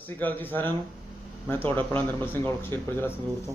ਸਤਿ ਸ਼੍ਰੀ ਅਕਾਲ ਜੀ ਸਾਰਿਆਂ ਨੂੰ। ਮੈਂ ਤੁਹਾਡਾ ਆਪਣਾ ਨਿਰਮਲ ਸਿੰਘ ਔਲਖ ਸ਼ੇਰਪੁਰ ਜ਼ਿਲ੍ਹਾ ਸੰਗਰੂਰ ਤੋਂ।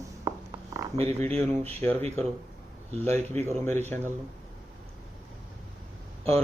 ਮੇਰੀ ਵੀਡੀਓ ਨੂੰ ਸ਼ੇਅਰ ਵੀ ਕਰੋ ਲਾਈਕ ਵੀ ਕਰੋ ਮੇਰੇ ਚੈਨਲ ਨੂੰ। ਔਰ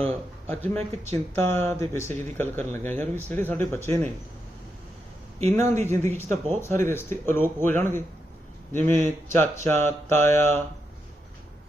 ਅੱਜ ਮੈਂ ਇੱਕ ਚਿੰਤਾ ਦੇ ਵਿਸ਼ੇ ਦੀ ਗੱਲ ਕਰਨ ਲੱਗਿਆ ਯਾਰ, ਵੀ ਜਿਹੜੇ ਸਾਡੇ ਬੱਚੇ ਨੇ, ਇਹਨਾਂ ਦੀ ਜ਼ਿੰਦਗੀ 'ਚ ਤਾਂ ਬਹੁਤ ਸਾਰੇ ਰਿਸ਼ਤੇ ਅਲੋਪ ਹੋ ਜਾਣਗੇ। ਜਿਵੇਂ ਚਾਚਾ, ਤਾਇਆ,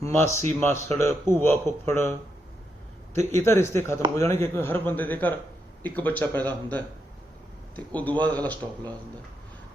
ਮਾਸੀ ਮਾਸੜ, ਭੂਆ ਫੁੱਫੜ, ਤੇ ਇਹ ਤਾਂ ਰਿਸ਼ਤੇ ਖਤਮ ਹੋ ਜਾਣਗੇ, ਕਿਉਂਕਿ ਹਰ ਬੰਦੇ ਦੇ ਘਰ ਇੱਕ ਬੱਚਾ ਪੈਦਾ ਹੁੰਦਾ ਹੈ। ਤੇ ਤੋਂ ਬਾਅਦ ਅਗਲਾ ਸਟਾਪ ਲਾ ਦਿੰਦਾ।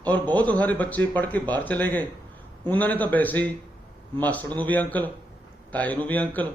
ਔਰ ਬਹੁਤ ਸਾਰੇ ਬੱਚੇ ਪੜ੍ਹ ਕੇ ਬਾਹਰ ਚਲੇ ਗਏ। ਉਹਨਾਂ ਨੇ ਤਾਂ ਵੈਸੇ ਹੀ ਮਾਸਟਰ ਨੂੰ ਵੀ ਅੰਕਲ, ਤਾਏ ਨੂੰ ਵੀ ਅੰਕਲ,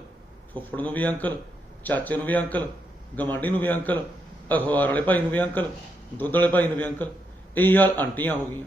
ਫੁੱਫੜ ਨੂੰ ਵੀ ਅੰਕਲ, ਚਾਚੇ ਨੂੰ ਵੀ ਅੰਕਲ ਗਵਾਂਢੀ ਨੂੰ ਵੀ ਅੰਕਲ, ਅਖਬਾਰ ਵਾਲੇ ਭਾਈ ਨੂੰ ਵੀ ਅੰਕਲ, ਦੁੱਧ ਵਾਲੇ ਭਾਈ ਨੂੰ ਵੀ ਅੰਕਲ, ਇਹੀ ਹਾਲ ਆਂਟੀਆਂ ਹੋ ਗਈਆਂ।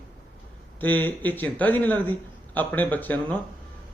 ਤੇ ਇਹ ਚਿੰਤਾ ਜੀ ਨਹੀਂ ਲੱਗਦੀ? ਆਪਣੇ ਬੱਚਿਆਂ ਨੂੰ ਨਾ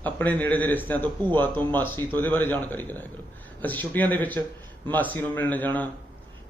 ਆਪਣੇ ਨੇੜੇ ਦੇ ਰਿਸ਼ਤਿਆਂ ਤੋਂ, ਭੂਆ ਤੋਂ, ਮਾਸੀ ਤੋਂ ਇਹਦੇ ਬਾਰੇ ਜਾਣਕਾਰੀ ਕਰਾਇਆ ਕਰੋ। ਅਸੀਂ ਛੁੱਟੀਆਂ ਦੇ ਵਿੱਚ ਮਾਸੀ ਨੂੰ ਮਿਲਣ ਜਾਣਾ,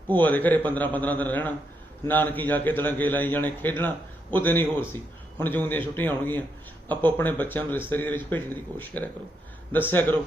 ਭੂਆ ਦੇ ਘਰੇ 15 15 ਦਿਨ ਰਹਿਣਾ ਨਾਨਕੀ ਜਾ ਕੇ ਦੜੰਗੇ ਲਾਈ ਜਾਣੇ, ਖੇਡਣਾ, ਉਹ ਦਿਨ ਹੀ ਹੋਰ ਸੀ। ਹੁਣ ਜੂਨ ਦੀਆਂ ਛੁੱਟੀਆਂ ਆਉਣਗੀਆਂ, ਆਪੋ ਆਪਣੇ ਬੱਚਿਆਂ ਨੂੰ ਰਿਸ਼ਤੇਦਾਰੀ ਦੇ ਵਿੱਚ ਭੇਜਣ ਦੀ ਕੋਸ਼ਿਸ਼ ਕਰਿਆ ਕਰੋ। ਦੱਸਿਆ ਕਰੋ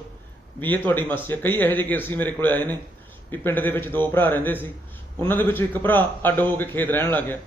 ਵੀ ਇਹ ਤੁਹਾਡੀ ਮਾਸੀ ਹੈ ਕਈ ਇਹੋ ਜਿਹੇ ਕੇਸ ਮੇਰੇ ਕੋਲ ਆਏ ਨੇ ਵੀ ਪਿੰਡ ਦੇ ਵਿੱਚ ਦੋ ਭਰਾ ਰਹਿੰਦੇ ਸੀ। ਉਹਨਾਂ ਦੇ ਵਿੱਚੋਂ ਇੱਕ ਭਰਾ ਅੱਡ ਹੋ ਕੇ ਖੇਤ ਰਹਿਣ ਲੱਗ ਗਿਆ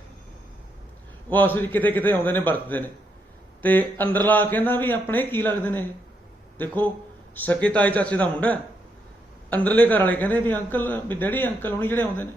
ਉਹ ਆਸ ਵਿੱਚ ਕਿਤੇ ਕਿਤੇ ਆਉਂਦੇ ਨੇ, ਵਰਤਦੇ ਨੇ। ਤੇ ਅੰਦਰਲਾ ਕਹਿੰਦਾ ਵੀ ਆਪਣੇ ਕੀ ਲੱਗਦੇ ਨੇ ਇਹ? ਦੇਖੋ, ਸਕੇ ਤਾਏ ਚਾਚੇ ਦਾ ਮੁੰਡਾ ਅੰਦਰਲੇ ਘਰ ਵਾਲੇ ਕਹਿੰਦੇ ਵੀ ਅੰਕਲ, ਵੀ ਡੈਡੀ ਅੰਕਲ ਹੁਣੀ ਜਿਹੜੇ ਆਉਂਦੇ ਨੇ।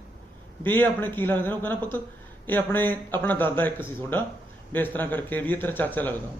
ਵੀ ਇਹ ਆਪਣੇ ਕੀ ਲੱਗਦੇ ਨੇ? ਉਹ ਕਹਿੰਦਾ, ਪੁੱਤ, ਇਹ ਆਪਣੇ, ਆਪਣਾ ਦਾਦਾ ਇੱਕ ਸੀ ਤੁਹਾਡਾ, ਵੀ ਇਸ ਤਰ੍ਹਾਂ ਕਰਕੇ ਵੀ ਇਹ ਤੇਰਾ ਚਾਚਾ ਲੱਗਦਾ ਹੁਣ।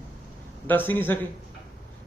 ਦੱਸ ਹੀ ਨਹੀਂ ਸਕੇ।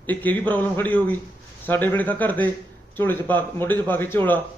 ਇੱਕ ਇਹ ਵੀ ਪ੍ਰੋਬਲਮ ਖੜੀ ਹੋ ਗਈ। ਸਾਡੇ ਵੇਲੇ ਤਾਂ ਘਰ ਦੇ ਝੋਲੇ 'ਚ ਪਾ, ਮੋਢੇ 'ਚ ਪਾ ਕੇ ਝੋਲਾ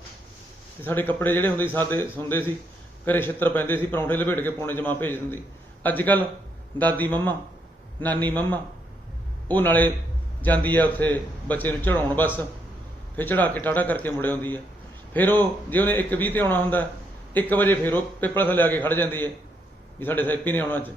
ਤੇ ਸਾਡੇ ਕੱਪੜੇ ਜਿਹੜੇ ਹੁੰਦੇ ਸੀ, ਸਾਦੇ ਸੁੰਦੇ ਸੀ, ਘਰੇ ਛਿੱਤਰ ਪੈਂਦੇ ਸੀ, ਪਰੌਂਠੇ ਲਪੇਟ ਕੇ ਪੌਣੇ ਜਮਾ ਭੇਜ ਦਿੰਦੀ। ਅੱਜ ਕੱਲ ਦਾਦੀ ਮੰਮਾ, ਨਾਨੀ ਮੰਮਾ, ਉਹ ਨਾਲੇ ਜਾਂਦੀ ਆ ਉੱਥੇ ਬੱਚੇ ਨੂੰ ਚੜਾਉਣ ਬਸ। ਫਿਰ ਚੜਾ ਕੇ ਟਾਟਾ ਕਰਕੇ ਮੁੜ ਆਉਂਦੀ ਹੈ ਫਿਰ ਉਹ, ਜੇ ਉਹਨੇ 1:20 ਤੇ ਆਉਣਾ ਹੁੰਦਾ 1 ਵਜੇ ਫਿਰ ਉਹ ਪੇਪਰ ਥੱਲੇ ਆ ਕੇ ਖੜ ਜਾਂਦੀ ਹੈ ਵੀ ਸਾਡੇ ਸੈਪੀ ਨੇ ਆਉਣਾ ਅੱਜ।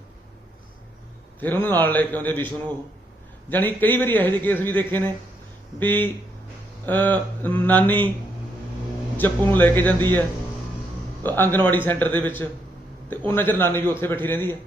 ਫਿਰ ਉਹਨੂੰ ਨਾਲ ਲੈ ਕੇ ਆਉਂਦੇ ਵਿਸ਼ੂ ਨੂੰ ਉਹ। ਜਾਣੀ ਕਈ ਵਾਰੀ ਇਹੋ ਜਿਹੇ ਕੇਸ ਵੀ ਦੇਖੇ ਨੇ ਵੀ ਨਾਨੀ ਜੱਪੂ ਨੂੰ ਲੈ ਕੇ ਜਾਂਦੀ ਹੈ ਆਂਗਨਵਾੜੀ ਸੈਂਟਰ ਦੇ ਵਿੱਚ ਤੇ ਉਹਨਾਂ ਚਿਰ ਨਾਨੀ ਵੀ ਉੱਥੇ ਬੈਠੀ ਰਹਿੰਦੀ ਹੈ।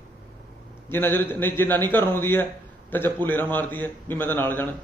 ਜਿੰਨਾ ਚਿਰ ਨਹੀਂ, ਜੇ ਨਾਨੀ ਘਰ ਨੂੰ ਆਉਂਦੀ ਹੈ ਤਾਂ ਜੱਪੂ ਲੇਰਾ ਮਾਰਦੀ ਹੈ ਵੀ ਮੈਂ ਤਾਂ ਨਾਲ ਜਾਣਾ।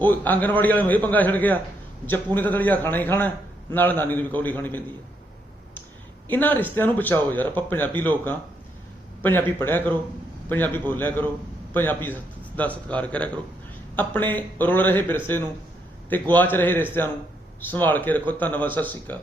ਉਹ ਆਂਗਣਵਾੜੀ ਵਾਲੇ ਨੂੰ ਇਹ ਪੰਗਾ ਛੱਡ ਗਿਆ, ਜੱਪੂ ਨੇ ਤਾਂ ਦਲੀਆ ਖਾਣਾ ਹੀ ਖਾਣਾ, ਨਾਲ ਨਾਨੀ ਨੂੰ ਵੀ ਕੌਲੀ ਖਾਣੀ ਪੈਂਦੀ ਹੈ। ਇਹਨਾਂ ਰਿਸ਼ਤਿਆਂ ਨੂੰ ਬਚਾਓ ਯਾਰ, ਆਪਾਂ ਪੰਜਾਬੀ ਲੋਕ ਆ ਪੰਜਾਬੀ ਪੜ੍ਹਿਆ ਕਰੋ, ਪੰਜਾਬੀ ਬੋਲਿਆ ਕਰੋ, ਪੰਜਾਬੀ ਦਾ ਸਤਿਕਾਰ ਕਰਿਆ ਕਰੋ। ਆਪਣੇ ਰੁਲ ਰਹੇ ਵਿਰਸੇ ਨੂੰ ਤੇ ਗੁਆਚ ਰਹੇ ਰਿਸ਼ਤਿਆਂ ਨੂੰ ਸੰਭਾਲ ਕੇ ਰੱਖੋ। ਧੰਨਵਾਦ, ਸਤਿ ਸ਼੍ਰੀ ਅਕਾਲ।